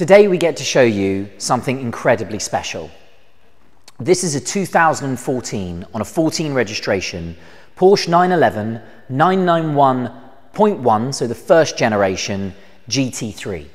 Today we get to show you something incredibly special. This is a 2014 on a 14 registration Porsche 911 991.1, so the first generation GT3.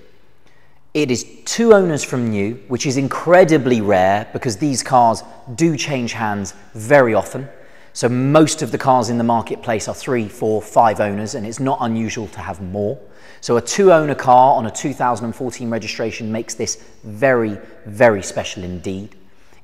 It is two owners from new, which is incredibly rare because these cars do change hands very often. So most of the cars in the marketplace are three, four, five owners, and it's not unusual to have more. So a two owner car on a 2014 registration makes this very, very special indeed.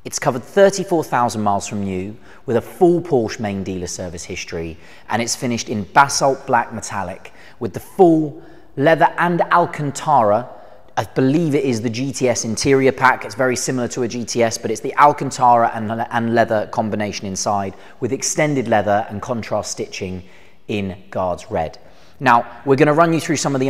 It's covered 34,000 miles from new with a full Porsche main dealer service history, and it's finished in basalt black metallic with the full leather and Alcantara I believe it is the GTS interior pack. It's very similar to a GTS, but it's the Alcantara and, and leather combination inside with extended leather and contrast stitching in guards red. Now, we're going to run you through some of the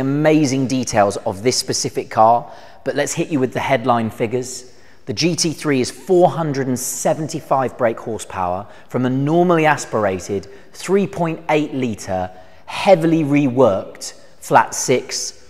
amazing details of this specific car, but let's hit you with the headline figures. The GT3 is 475 brake horsepower from a normally aspirated 3.8 litre, heavily reworked flat six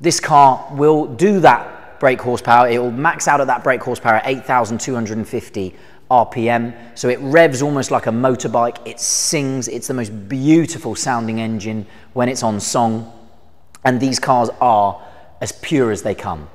this car will do that brake horsepower. It will max out at that brake horsepower at 8,250 RPM. So it revs almost like a motorbike. It sings. It's the most beautiful sounding engine when it's on song. And these cars are as pure as they come.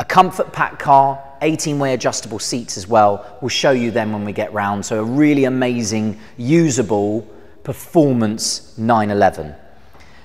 A comfort pack car, 18 way adjustable seats as well. We'll show you them when we get round. So a really amazing, usable performance 911.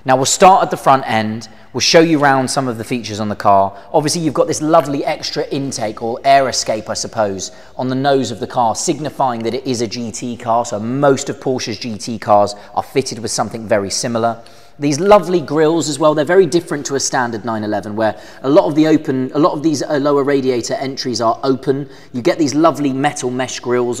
Now we'll start at the front end. We'll show you around some of the features on the car. Obviously, you've got this lovely extra intake or air escape, I suppose, on the nose of the car, signifying that it is a GT car. So most of Porsche's GT cars are fitted with something very similar. These lovely grills as well, they're very different to a standard 911 where a lot of the open, a lot of these uh, lower radiator entries are open. You get these lovely metal mesh grills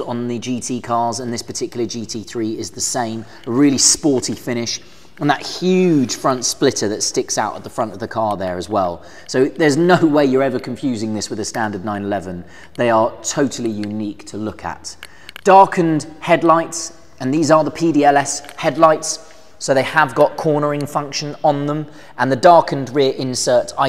on the GT cars and this particular GT3 is the same, a really sporty finish and that huge front splitter that sticks out at the front of the car there as well. So there's no way you're ever confusing this with a standard 911. They are totally unique to look at. Darkened headlights, and these are the PDLS headlights. So they have got cornering function on them and the darkened rear insert I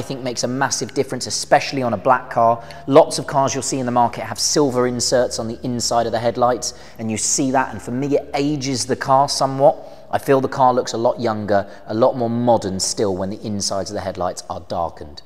think makes a massive difference especially on a black car. Lots of cars you'll see in the market have silver inserts on the inside of the headlights and you see that and for me it ages the car somewhat. I feel the car looks a lot younger, a lot more modern still when the insides of the headlights are darkened.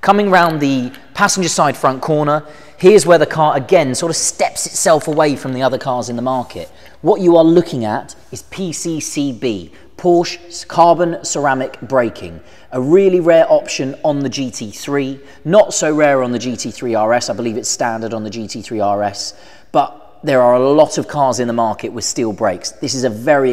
Coming round the passenger side front corner, here's where the car again sort of steps itself away from the other cars in the market. What you are looking at is PCCB, Porsche carbon ceramic braking, a really rare option on the GT3, not so rare on the GT3 RS, I believe it's standard on the GT3 RS, but there are a lot of cars in the market with steel brakes. This is a very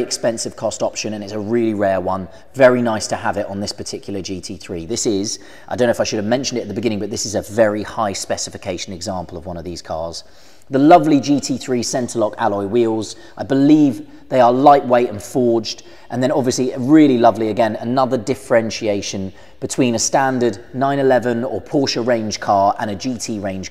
expensive cost option and it's a really rare one. Very nice to have it on this particular GT3. This is, I don't know if I should have mentioned it at the beginning, but this is a very high specification example of one of these cars. The lovely GT3 Centerlock alloy wheels, I believe they are lightweight and forged. And then obviously really lovely, again, another differentiation between a standard 911 or Porsche range car and a GT range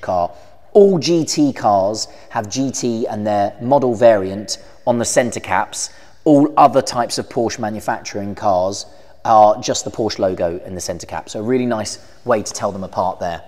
car all GT cars have GT and their model variant on the center caps. All other types of Porsche manufacturing cars are just the Porsche logo in the center cap. So a really nice way to tell them apart there.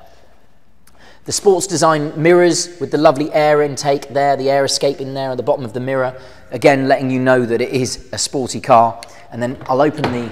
The sports design mirrors with the lovely air intake there, the air escape in there at the bottom of the mirror. Again, letting you know that it is a sporty car. And then I'll open the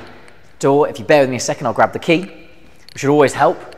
door. If you bear with me a second, I'll grab the key, which should always help.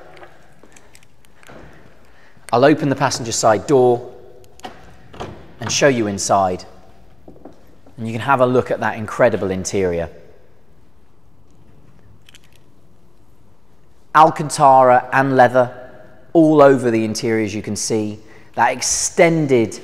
I'll open the passenger side door and show you inside. And you can have a look at that incredible interior. Alcantara and leather all over the interior, as you can see. That extended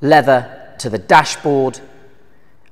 leather to the dashboard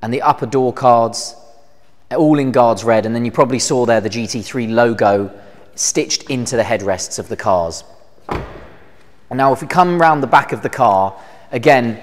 and the upper door cards, all in guards red. And then you probably saw there the GT3 logo stitched into the headrests of the cars. And now, if we come around the back of the car, again,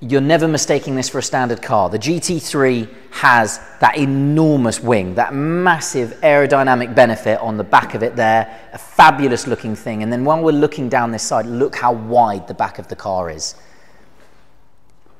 you're never mistaking this for a standard car. The GT3 has that enormous wing, that massive aerodynamic benefit on the back of it there, a fabulous looking thing. And then while we're looking down this side, look how wide the back of the car is.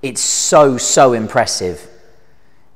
It's so, so impressive.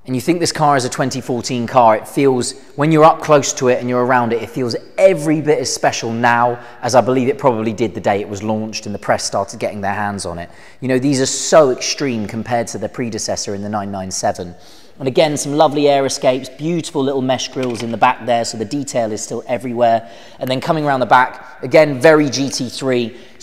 And you think this car is a 2014 car, it feels, when you're up close to it and you're around it, it feels every bit as special now as I believe it probably did the day it was launched and the press started getting their hands on it. You know, these are so extreme compared to the predecessor in the 997. And again, some lovely air escapes, beautiful little mesh grills in the back there, so the detail is still everywhere. And then coming around the back, again, very GT3,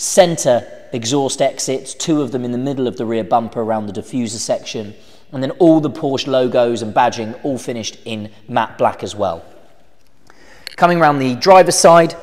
center exhaust exits, two of them in the middle of the rear bumper around the diffuser section and then all the Porsche logos and badging all finished in matte black as well. Coming around the driver's side,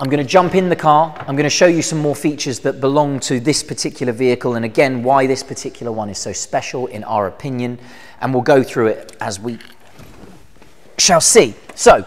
I'm going to jump in the car. I'm going to show you some more features that belong to this particular vehicle and again why this particular one is so special in our opinion and we'll go through it as we shall see. So,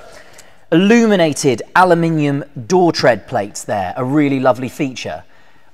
illuminated aluminium door tread plates there, a really lovely feature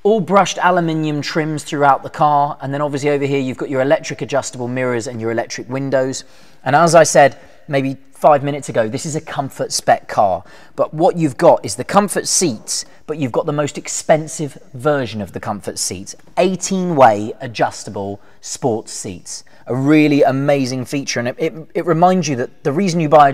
all brushed aluminium trims throughout the car. And then obviously over here, you've got your electric adjustable mirrors and your electric windows. And as I said, maybe five minutes ago, this is a comfort spec car. But what you've got is the comfort seats, but you've got the most expensive version of the comfort seats 18 way adjustable sports seats. A really amazing feature. And it, it, it reminds you that the reason you buy a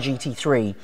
GT3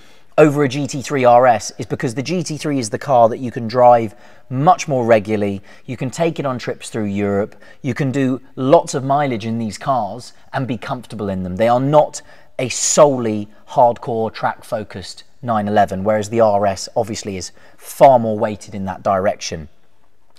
over a GT3 RS is because the GT3 is the car that you can drive much more regularly. You can take it on trips through Europe. You can do lots of mileage in these cars and be comfortable in them. They are not a solely hardcore track focused 911, whereas the RS obviously is far more weighted in that direction.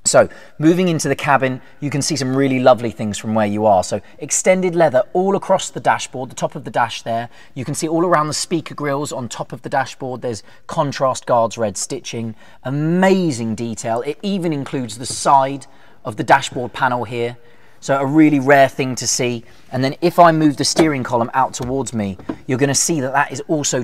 So moving into the cabin, you can see some really lovely things from where you are. So extended leather all across the dashboard, the top of the dash there. You can see all around the speaker grills on top of the dashboard. There's contrast guards red stitching, amazing detail. It even includes the side of the dashboard panel here. So a really rare thing to see. And then if I move the steering column out towards me, you're going to see that that is also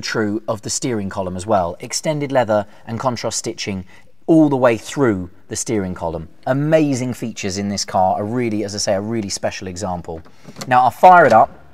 true of the steering column as well. Extended leather and contrast stitching all the way through the steering column. Amazing features in this car, a really, as I say, a really special example. Now I'll fire it up.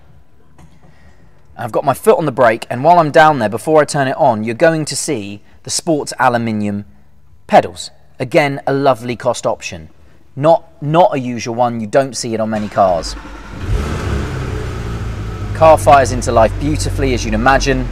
I've got my foot on the brake and while I'm down there, before I turn it on, you're going to see the sports aluminium pedals. Again, a lovely cost option. Not, not a usual one, you don't see it on many cars. Car fires into life beautifully, as you'd imagine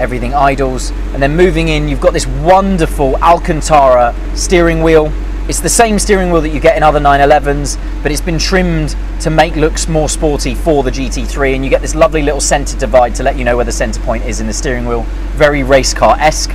everything idles. And then moving in, you've got this wonderful Alcantara steering wheel. It's the same steering wheel that you get in other 911s, but it's been trimmed to make looks more sporty for the GT3. And you get this lovely little center divide to let you know where the center point is in the steering wheel. Very race car-esque.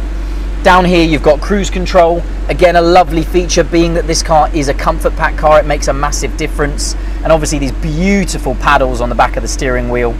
Down here, you've got cruise control. Again, a lovely feature being that this car is a comfort pack car. It makes a massive difference. And obviously these beautiful paddles on the back of the steering wheel.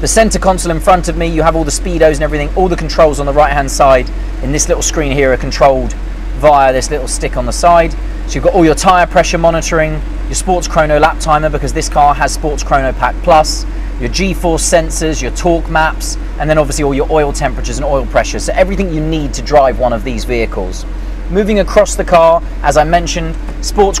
The center console in front of me, you have all the speedos and everything, all the controls on the right hand side in this little screen here are controlled via this little stick on the side. So you've got all your tire pressure monitoring, your sports chrono lap timer because this car has sports chrono pack plus, your G-force sensors, your torque maps, and then obviously all your oil temperatures and oil pressures. So everything you need to drive one of these vehicles. Moving across the car, as I mentioned, Sports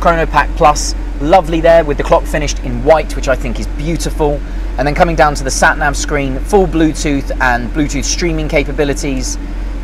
Chrono Pack Plus, lovely there with the clock finished in white, which I think is beautiful. And then coming down to the sat nav screen, full Bluetooth and Bluetooth streaming capabilities,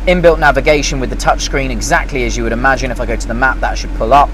inbuilt navigation with the touchscreen exactly as you would imagine if I go to the map that should pull up,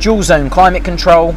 dual zone climate control,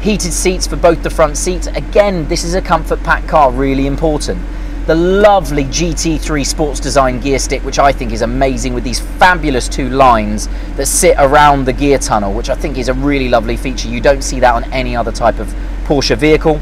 heated seats for both the front seats. Again, this is a comfort pack car, really important. The lovely GT3 sports design gear stick, which I think is amazing with these fabulous two lines that sit around the gear tunnel, which I think is a really lovely feature. You don't see that on any other type of Porsche vehicle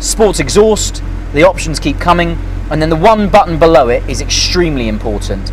sports exhaust, the options keep coming, and then the one button below it is extremely important,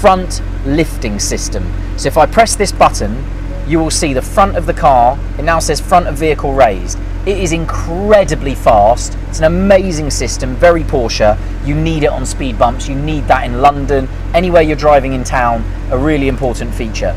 front lifting system. So if I press this button, you will see the front of the car, it now says front of vehicle raised. It is incredibly fast, it's an amazing system, very Porsche. You need it on speed bumps, you need that in London, anywhere you're driving in town, a really important feature.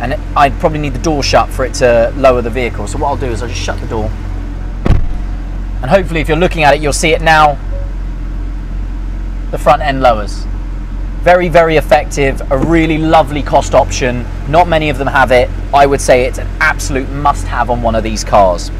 And I'd probably need the door shut for it to lower the vehicle. So what I'll do is I'll just shut the door. And hopefully if you're looking at it you'll see it now. The front end lowers. Very very effective. A really lovely cost option. Not many of them have it. I would say it's an absolute must have on one of these cars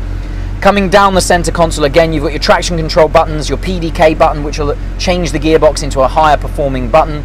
coming down the center console again you've got your traction control buttons your PDK button which will change the gearbox into a higher performing button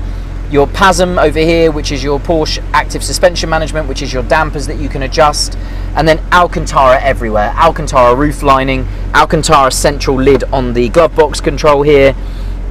your PASM over here, which is your Porsche active suspension management, which is your dampers that you can adjust, and then Alcantara everywhere. Alcantara roof lining, Alcantara central lid on the glove box control here,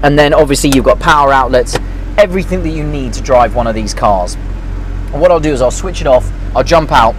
and then obviously you've got power outlets, everything that you need to drive one of these cars. And what I'll do is I'll switch it off, I'll jump out,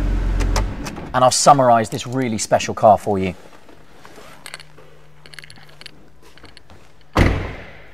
and I'll summarize this really special car for you.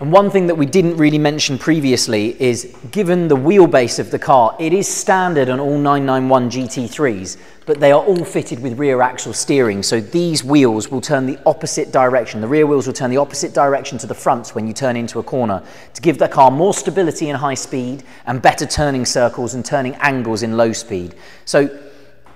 And one thing that we didn't really mention previously is given the wheelbase of the car, it is standard on all 991 GT3s, but they are all fitted with rear axle steering. So these wheels will turn the opposite direction. The rear wheels will turn the opposite direction to the front when you turn into a corner to give the car more stability in high speed and better turning circles and turning angles in low speed. So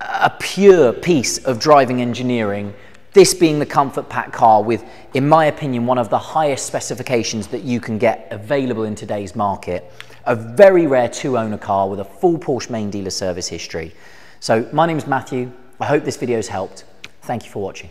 a pure piece of driving engineering this being the Comfort Pack car with, in my opinion, one of the highest specifications that you can get available in today's market. A very rare two-owner car with a full Porsche main dealer service history. So my name is Matthew. I hope this video has helped. Thank you for watching.